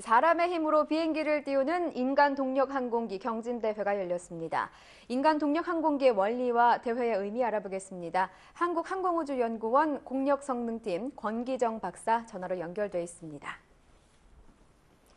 사람의 힘으로 비행기를 띄우는 인간 동력 항공기 경진대회가 열렸습니다. 인간 동력 항공기의 원리와 대회의 의미 알아보겠습니다. 한국항공우주연구원 공력성능팀 권기정 박사 전화로 연결돼 있습니다.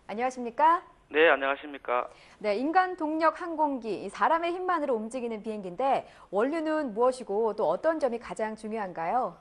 안녕하십니까? 네, 안녕하십니까. 네, 인간 동력 항공기, 이 사람의 힘만으로 움직이는 비행기인데 원료는 무엇이고 또 어떤 점이 가장 중요한가요?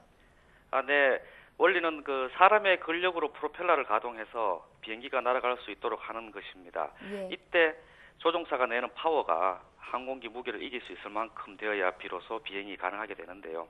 아, 네. 원리는 그 사람의 근력으로 프로펠러를 가동해서 비행기가 날아갈 수 있도록 하는 것입니다. 예. 이때 조종사가 내는 파워가 항공기 무게를 이길 수 있을 만큼 되어야 비로소 비행이 가능하게 되는데요.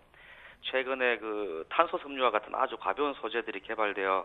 최근에 그 탄소 섬유와 같은 아주 가벼운 소재들이 개발되어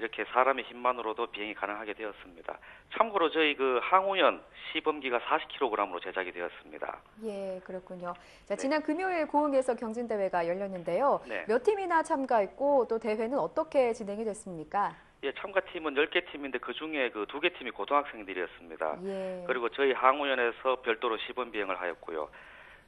이렇게 사람의 힘만으로도 비행이 가능하게 되었습니다. 참고로 저희 그 항우연 시범기가 40kg으로 제작이 되었습니다. 예, 그렇군요. 자, 네. 지난 금요일 고흥에서 경진대회가 열렸는데요. 네. 몇 팀이나 참가했고 또 대회는 어떻게 진행이 됐습니까? 예, 참가팀은 10개 팀인데 그 중에 그 두 개 팀이 고등학생들이었습니다. 예. 그리고 저희 항우연에서 별도로 시범 비행을 하였고요.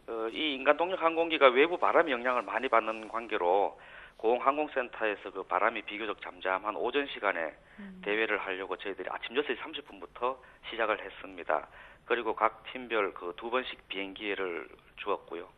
어, 이 인간 동력 항공기가 외부 바람 영향을 많이 받는 관계로 공항공센터에서 그 바람이 비교적 잠잠한 오전 시간에 음. 대회를 하려고 저희들이 아침 6시 30분부터 시작을 했습니다. 그리고 각 팀별 그 두 번씩 비행 기회를 주었고요.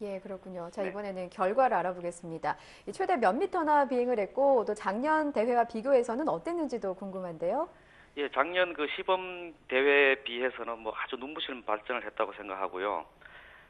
예, 그렇군요. 자, 네. 이번에는 결과를 알아보겠습니다. 이 최대 몇 미터나 비행을 했고 또 작년 대회와 비교해서는 어땠는지도 궁금한데요. 예, 작년 그 시범 대회에 비해서는 뭐 아주 눈부신 발전을 했다고 생각하고요.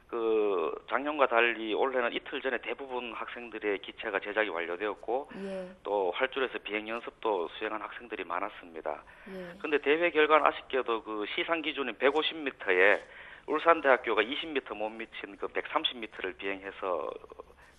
그 작년과 달리 올해는 이틀 전에 대부분 학생들의 기체가 제작이 완료되었고 예, 또 활주로에서 비행 연습도 수행한 학생들이 많았습니다. 예. 근데 대회 결과는 아쉽게도 그 시상 기준인 150m에 울산대학교가 20m 못 미친 그 130m를 비행해서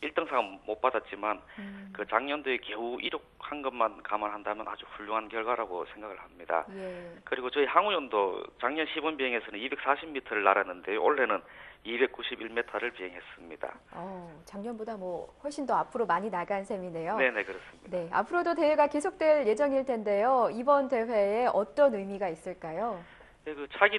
1등상 못 받았지만 음, 그 작년도에 겨우 1억 한 것만 감안한다면 아주 훌륭한 결과라고 생각을 합니다. 예. 그리고 저희 항우연도 작년 시범 비행에서는 240m를 날았는데 올해는 291m를 비행했습니다. 어, 작년보다 뭐 훨씬 더 앞으로 많이 나간 셈이네요. 네 네 그렇습니다. 네, 앞으로도 대회가 계속될 예정일 텐데요. 이번 대회에 어떤 의미가 있을까요? 네, 그 차기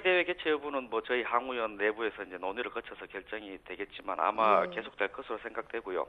대회 개최 여부는 뭐 저희 항우연 내부에서 이제 논의를 거쳐서 결정이 되겠지만 아마 예. 계속될 것으로 생각되고요.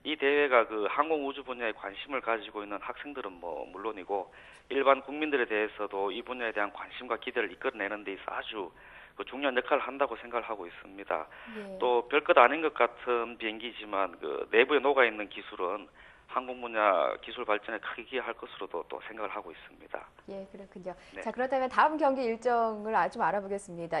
이 대회가 그 항공 우주 분야에 관심을 가지고 있는 학생들은 뭐 물론이고 일반 국민들에 대해서도 이 분야에 대한 관심과 기대를 이끌어내는 데 있어 아주 그 중요한 역할을 한다고 생각을 하고 있습니다. 예. 또 별것 아닌 것 같은 비행기지만 그 내부에 녹아 있는 기술은 항공 분야 기술 발전에 크게 기여할 것으로도 또 생각을 하고 있습니다. 예, 그렇군요. 네. 자, 그렇다면 다음 경기 일정을 아좀 알아보겠습니다.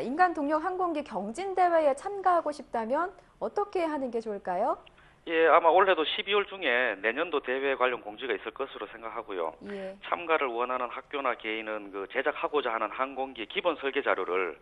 인간 동력 항공기 경진 대회에 참가하고 싶다면 어떻게 하는 게 좋을까요? 예, 아마 올해도 12월 중에 내년도 대회 관련 공지가 있을 것으로 생각하고요. 예. 참가를 원하는 학교나 개인은 그 제작하고자 하는 항공기 기본 설계 자료를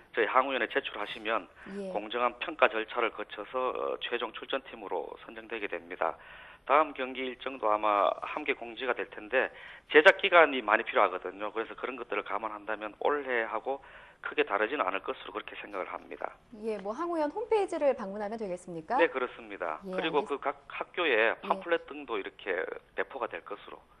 저희 항우연에 제출하시면 예. 공정한 평가 절차를 거쳐서 어, 최종 출전팀으로 선정되게 됩니다. 다음 경기 일정도 아마 함께 공지가 될 텐데 제작 기간이 많이 필요하거든요. 그래서 그런 것들을 감안한다면 올해하고 크게 다르지는 않을 것으로 그렇게 생각을 합니다. 예, 뭐 항우연 홈페이지를 방문하면 되겠습니까? 네, 그렇습니다. 예, 그리고 그 각 학교에 팜플렛 등도 이렇게 배포가 될 것으로 예.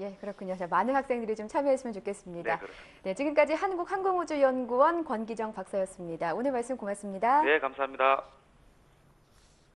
예, 그렇군요. 자, 많은 학생들이 좀 참여했으면 네, 좋겠습니다. 그렇습니다. 네, 지금까지 한국항공우주연구원 권기정 박사였습니다. 오늘 말씀 고맙습니다. 네, 감사합니다.